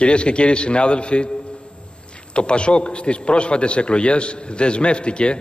Κυρίες και κύριοι συνάδελφοι, το ΠΑΣΟΚ στις πρόσφατες εκλογές δεσμεύτηκε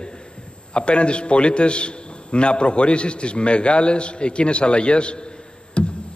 απέναντι στους πολίτες να προχωρήσει στις μεγάλες εκείνες αλλαγές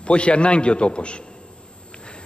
που έχει ανάγκη ο τόπος.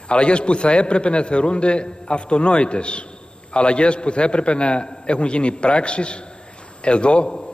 Αλλαγές που θα έπρεπε να θεωρούνται αυτονόητες. Αλλαγές που θα έπρεπε να έχουν γίνει πράξεις εδώ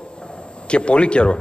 και πολύ καιρό.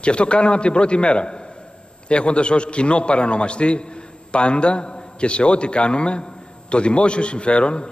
Και αυτό κάναμε από την πρώτη μέρα, έχοντας ως κοινό παρανομαστή πάντα και σε ό,τι κάνουμε το δημόσιο συμφέρον,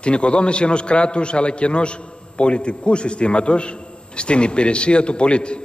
την οικοδόμηση ενός κράτους αλλά και ενός πολιτικού συστήματος στην υπηρεσία του πολίτη.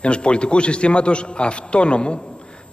Ενός πολιτικού συστήματος αυτόνομου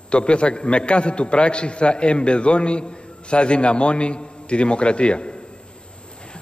το οποίο θα, με κάθε του πράξη θα εμπεδώνει, θα δυναμώνει τη δημοκρατία.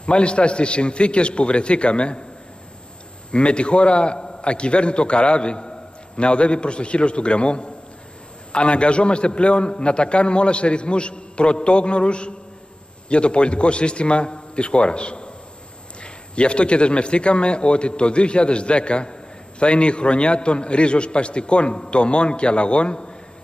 Μάλιστα στις συνθήκες που βρεθήκαμε με τη χώρα ακυβέρνητο καράβι να οδεύει προς το χείλος του γκρεμού αναγκαζόμαστε πλέον να τα κάνουμε όλα σε ρυθμούς πρωτόγνωρους για το πολιτικό σύστημα της χώρας. Γι' αυτό και δεσμευτήκαμε ότι το 2010 θα είναι η χρονιά των ριζοσπαστικών τομών και αλλαγών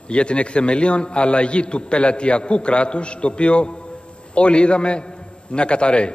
για την εκθεμελίων αλλαγή του πελατειακού κράτους το οποίο όλοι είδαμε να καταραίει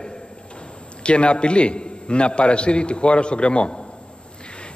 και να απειλεί να παρασύρει τη χώρα στον κρεμό.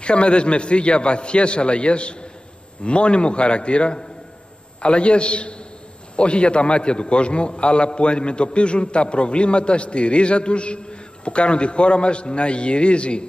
Είχαμε δεσμευτεί για βαθιές αλλαγές μόνιμου χαρακτήρα, αλλαγές όχι για τα μάτια του κόσμου, αλλά που αντιμετωπίζουν τα προβλήματα στη ρίζα τους που κάνουν τη χώρα μας να γυρίζει,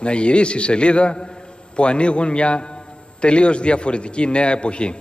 να γυρίσει σελίδα που ανοίγουν μια τελείως διαφορετική νέα εποχή.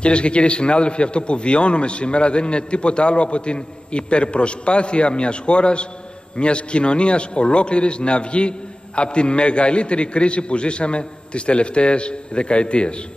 Κυρίες και κύριοι συνάδελφοι, αυτό που βιώνουμε σήμερα δεν είναι τίποτα άλλο από την υπερπροσπάθεια μιας χώρας, μιας κοινωνίας ολόκληρης να βγει από την μεγαλύτερη κρίση που ζήσαμε τις τελευταίες δεκαετίες.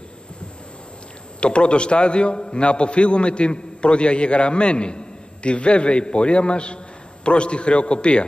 Το πρώτο στάδιο να αποφύγουμε την προδιαγεγραμμένη, τη βέβαιη πορεία μας προς τη χρεοκοπία,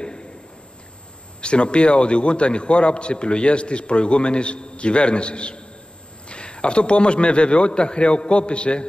στην οποία οδηγούνταν η χώρα από τις επιλογές της προηγούμενης κυβέρνησης. Αυτό που όμως με βεβαιότητα χρεοκόπησε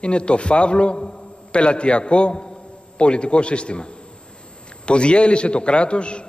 είναι το φαύλο, πελατειακό, πολιτικό σύστημα που διέλυσε το κράτος,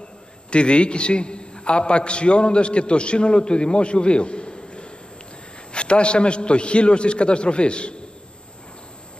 τη διοίκηση, απαξιώνοντας και το σύνολο του δημόσιου βίου. Φτάσαμε στο χείλος της καταστροφής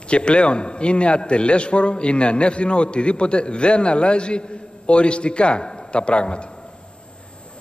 και πλέον είναι ατελέσφορο, είναι ανεύθυνο οτιδήποτε δεν αλλάζει οριστικά τα πράγματα.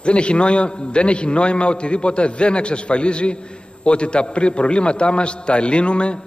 Δεν έχει νόημα, δεν έχει νόημα οτιδήποτε δεν εξασφαλίζει ότι τα προβλήματά μας τα λύνουμε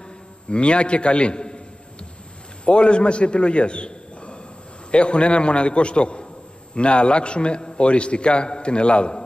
μια και καλή. Όλες μας οι επιλογές έχουν έναν μοναδικό στόχο. Να αλλάξουμε οριστικά την Ελλάδα.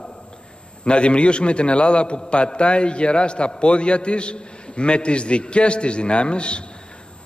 Να δημιουργήσουμε την Ελλάδα που πατάει γερά στα πόδια της με τις δικές της δυνάμεις,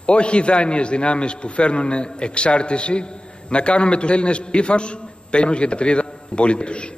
όχι δάνειες δυνάμεις που φέρνουν εξάρτηση, να κάνουμε τους Έλληνες πίφαρους, παίρνουν για την πατρίδα του πολίτη τους.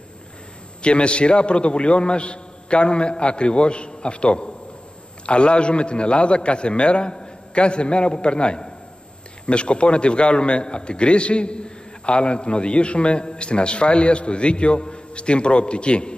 Και με σειρά πρωτοβουλειών μας κάνουμε ακριβώς αυτό. Αλλάζουμε την Ελλάδα κάθε μέρα, κάθε μέρα που περνάει. Με σκοπό να τη βγάλουμε από την κρίση, αλλά να την οδηγήσουμε στην ασφάλεια, στο δίκαιο, στην προοπτική.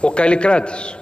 Ο Καλλικράτης,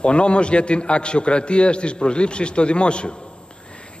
ο νόμος για την αξιοκρατία στις προσλήψεις στο δημόσιο,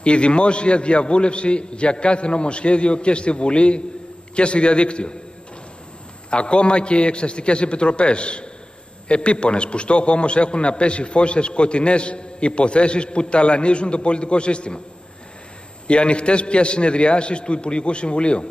η δημόσια διαβούλευση για κάθε νομοσχέδιο και στη Βουλή και στη διαδίκτυο, ακόμα και οι εξαστικές επιτροπές επίπονες που στόχο όμως έχουν να πέσει φως σε σκοτεινές υποθέσεις που ταλανίζουν το πολιτικό σύστημα. Οι ανοιχτές πια συνεδριάσεις του Υπουργικού Συμβουλίου.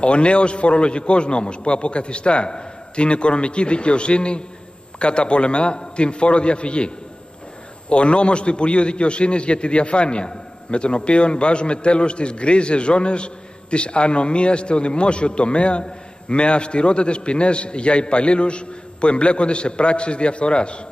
Ο νέος φορολογικός νόμος που αποκαθιστά την οικονομική δικαιοσύνη καταπολεμά την φόρο διαφυγή. Ο νόμος του Υπουργείου Δικαιοσύνης για τη διαφάνεια με τον οποίο βάζουμε τέλος στις γκρίζες ζώνες της ανομίας στο δημόσιο τομέα με αυστηρότατες ποινές για υπαλλήλους που εμπλέκονται σε πράξεις διαφθοράς.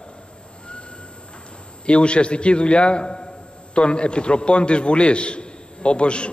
Η ουσιαστική δουλειά των επιτροπών της Βουλής, όπως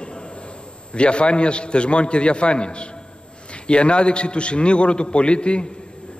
διαφάνειας θεσμών και διαφάνειας. Η ανάδειξη του συνήγορου του πολίτη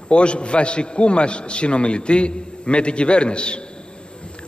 ως βασικού μας συνομιλητή με την κυβέρνηση.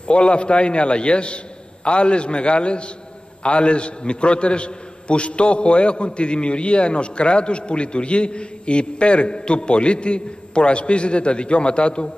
Όλα αυτά είναι αλλαγές, άλλες μεγάλες, άλλες μικρότερες, που στόχο έχουν τη δημιουργία ενός κράτους που λειτουργεί υπέρ του πολίτη, προασπίζεται τα δικαιώματά του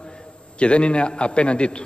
και δεν είναι απέναντί του.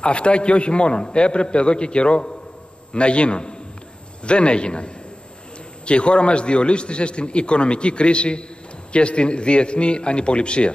Αυτά και όχι μόνον έπρεπε εδώ και καιρό να γίνουν. Δεν έγιναν. Και η χώρα μας διολίστησε στην οικονομική κρίση και στην διεθνή ανυποληψία.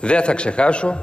Δεν θα ξεχάσω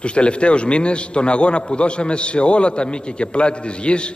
τους τελευταίους μήνες τον αγώνα που δώσαμε σε όλα τα μήκη και πλάτη της γης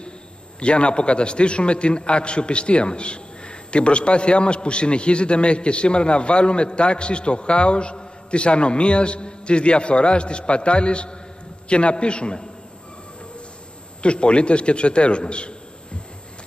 για να αποκαταστήσουμε την αξιοπιστία μας. Την προσπάθειά μας που συνεχίζεται μέχρι και σήμερα να βάλουμε τάξη στο χάος της ανομίας, της διαφθοράς, της πατάλης και να πείσουμε τους πολίτες και τους εταίρους μας.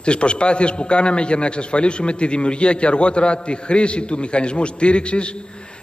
Τις προσπάθειες που κάναμε για να εξασφαλίσουμε τη δημιουργία και αργότερα τη χρήση του μηχανισμού στήριξης,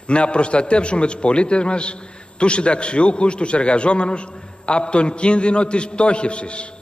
να προστατεύσουμε τους πολίτες μας, τους συνταξιούχους, τους εργαζόμενους από τον κίνδυνο της πτώχευσης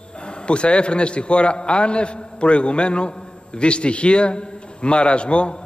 που θα έφερνε στη χώρα άνευ προηγουμένου δυστυχία, μαρασμό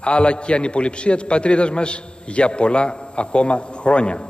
αλλά και ανυποληψία της πατρίδας μας για πολλά ακόμα χρόνια.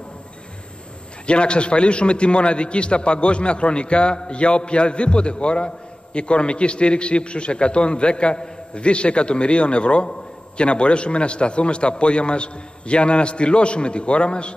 Για να εξασφαλίσουμε τη μοναδική στα παγκόσμια χρονικά για οποιαδήποτε χώρα οικονομική στήριξη ύψους 110 δισεκατομμυρίων ευρώ και να μπορέσουμε να σταθούμε στα πόδια μας για να αναστηλώσουμε τη χώρα μας,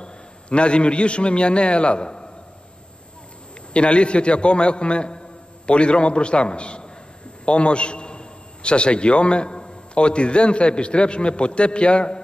να δημιουργήσουμε μια νέα Ελλάδα. Είναι αλήθεια ότι ακόμα έχουμε πολύ δρόμο μπροστά μας. Όμως σας εγγυώμαι ότι δεν θα επιστρέψουμε ποτέ πια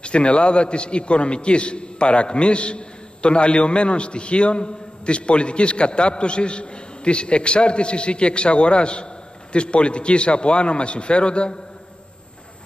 στην Ελλάδα της οικονομικής παρακμής, των αλλοιωμένων στοιχείων, της πολιτικής κατάπτωσης, της εξάρτησης ή και εξαγοράς της πολιτικής από άνομα συμφέροντα,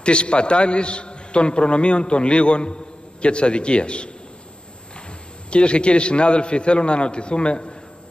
της πατάλης των προνομίων των λίγων και της αδικίας. Κυρίες και κύριοι συνάδελφοι, θέλω να αναρωτηθούμε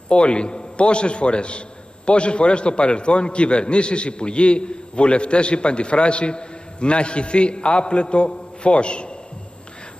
όλοι πόσες φορές, πόσες φορές στο παρελθόν κυβερνήσεις, υπουργοί, βουλευτές είπαν τη φράση να χυθεί άπλετο φως.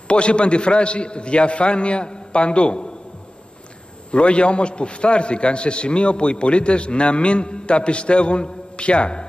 Πώς είπαν τη φράση διαφάνεια παντού. Λόγια όμως που φθάρθηκαν σε σημείο που οι πολίτες να μην τα πιστεύουν πια.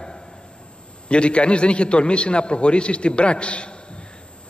Γιατί κανείς δεν είχε τολμήσει να προχωρήσει στην πράξη.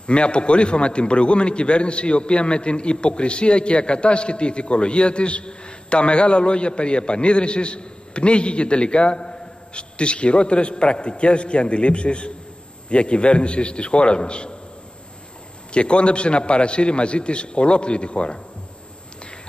Με αποκορύφωμα την προηγούμενη κυβέρνηση η οποία με την υποκρισία και ακατάσχετη ηθικολογία της τα μεγάλα λόγια περί επανίδρυσης πνίγηκε τελικά στις χειρότερες πρακτικές και αντιλήψεις διακυβέρνησης της χώρας μας και κόντεψε να παρασύρει μαζί της ολόκληρη τη χώρα.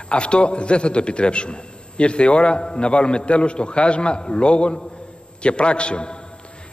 Αυτό δεν θα το επιτρέψουμε. Ήρθε η ώρα να βάλουμε τέλος στο χάσμα λόγων και πράξεων.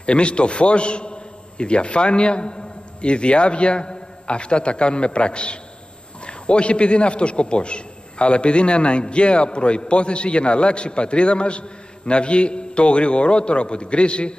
Εμείς το φως, η διαφάνεια, η διάβια, αυτά τα κάνουμε πράξη. Όχι επειδή είναι αυτός σκοπός, αλλά επειδή είναι αναγκαία προϋπόθεση για να αλλάξει η πατρίδα μας, να βγει το γρηγορότερο από την κρίση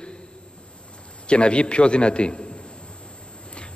και να βγει πιο δυνατή.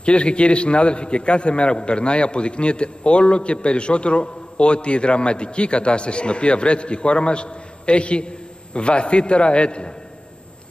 Κυρίες και κύριοι συνάδελφοι και κάθε μέρα που περνάει αποδεικνύεται όλο και περισσότερο ότι η δραματική κατάσταση στην οποία βρέθηκε η χώρα μας έχει βαθύτερα αίτια.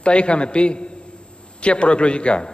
Τα είχαμε πει και προεκλογικά.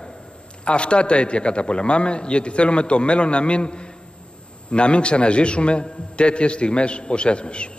Αυτά τα αίτια καταπολεμάμε γιατί θέλουμε το μέλλον να μην, να μην ξαναζήσουμε τέτοιες στιγμές ως έθνος.